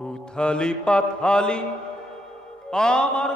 উথালি পাথালি আমার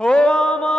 ও আমার।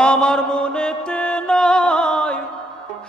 আমার মনেতে নাই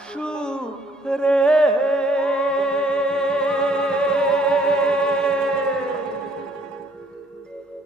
সুখ রে।